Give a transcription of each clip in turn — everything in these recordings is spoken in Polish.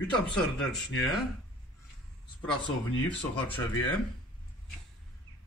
Witam serdecznie z pracowni w Sochaczewie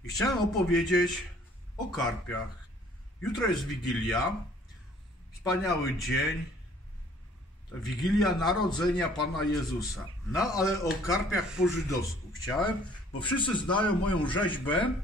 i chciałem opowiedzieć o karpiach. Jutro jest Wigilia, wspaniały dzień, Wigilia Narodzenia Pana Jezusa. No ale o karpiach po żydowsku chciałem, bo wszyscy znają moją rzeźbę,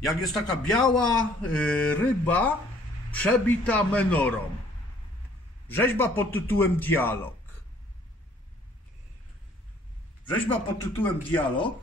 jak jest taka biała y, ryba przebita menorą. Rzeźba pod tytułem Dialog. Rzeźba pod tytułem Dialog.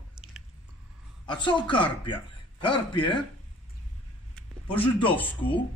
A co o karpiach? Karpie po żydowsku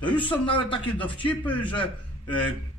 to już są nawet takie dowcipy, że e,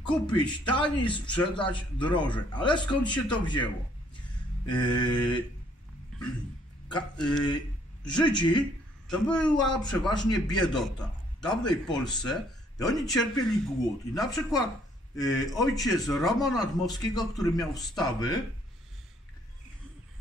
kupić taniej, sprzedać drożej. Ale skąd się to wzięło? E, e, Żydzi to była przeważnie biedota w dawnej Polsce i oni cierpieli głód. I na przykład ojciec Romana Admowskiego, który miał wstawy,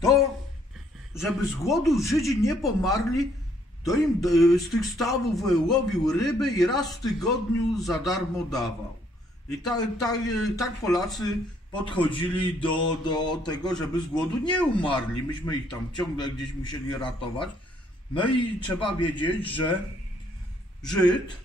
to żeby z głodu Żydzi nie pomarli, to im y, z tych stawów łowił ryby i raz w tygodniu za darmo dawał. I tak, tak, tak Polacy podchodzili do, do tego, żeby z głodu nie umarli. Myśmy ich tam ciągle gdzieś musieli ratować. No i trzeba wiedzieć, że Żyd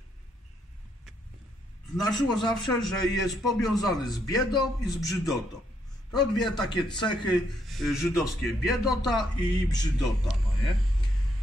znaczyło zawsze, że jest powiązany z biedą i z brzydotą. To dwie takie cechy y, żydowskie, biedota i brzydota, no nie?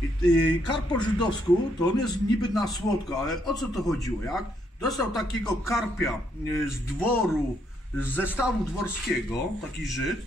I, i karp po żydowsku to on jest niby na słodko, ale o co to chodziło? Jak dostał takiego karpia y, z dworu, z zestawu dworskiego, taki Żyd,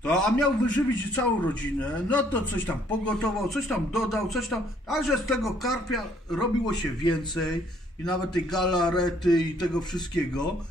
to, a miał wyżywić całą rodzinę, no to coś tam pogotował, coś tam dodał, coś tam, a że z tego karpia robiło się więcej i nawet tej galarety i tego wszystkiego,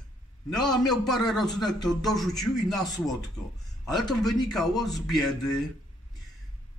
no a miał parę rodzynek, to dorzucił i na słodko. Ale to wynikało z biedy.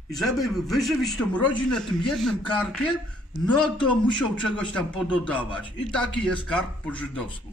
I żeby wyżywić tą rodzinę tym jednym karpiem, no to musiał czegoś tam pododawać. I taki jest karp po żydowsku.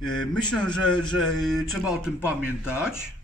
Yy, Myślę, że, że trzeba o tym pamiętać.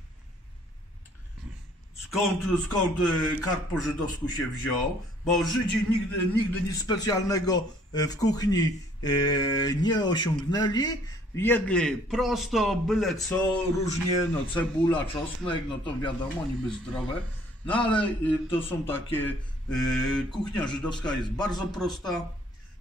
Skąd, skąd e, karp po żydowsku się wziął? Bo Żydzi nigdy, nigdy nic specjalnego e, w kuchni e, nie osiągnęli. Jedli prosto, byle co, różnie, no cebula, czosnek, no to wiadomo, niby zdrowe. No ale e, to są takie, e, kuchnia żydowska jest bardzo prosta,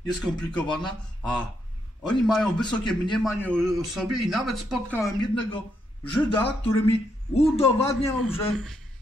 nieskomplikowana, a oni mają wysokie mniemanie o- sobie i nawet spotkałem jednego Żyda, który mi udowadniał, że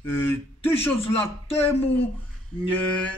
y, tysiąc lat temu y,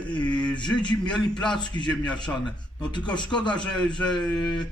y, Żydzi mieli placki ziemniaczane. No tylko szkoda, że, że y,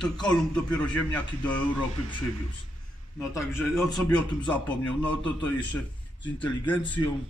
to Kolumb dopiero ziemniaki do Europy przywiózł. No także on sobie o tym zapomniał. No to to jeszcze z inteligencją.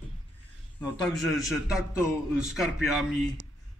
No także, że tak to z karpiami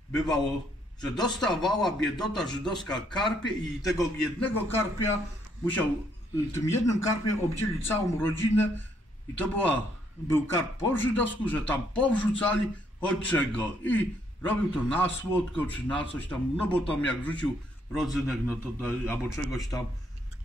bywało, że dostawała biedota żydowska karpie i tego jednego karpia musiał y, tym jednym karpiem obdzielić całą rodzinę i to była, był karp po żydowsku, że tam powrzucali choć czego i robił to na słodko czy na coś tam, no bo tam jak wrzucił rodzynek, no to albo czegoś tam,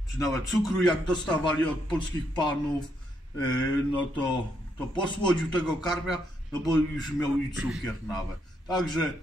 czy nawet cukru jak dostawali od polskich panów, yy, no to, to posłodził tego karpia, no bo już miał i cukier nawet. Także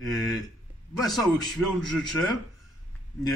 yy, wesołych świąt życzę,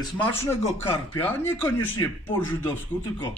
smacznego karpia, niekoniecznie po żydowsku, tylko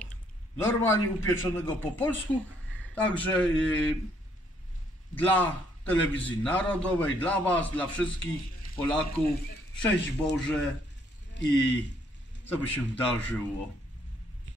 normalnie upieczonego po polsku, także yy, dla telewizji narodowej, dla Was, dla wszystkich Polaków, szczęść Boże i co by się darzyło.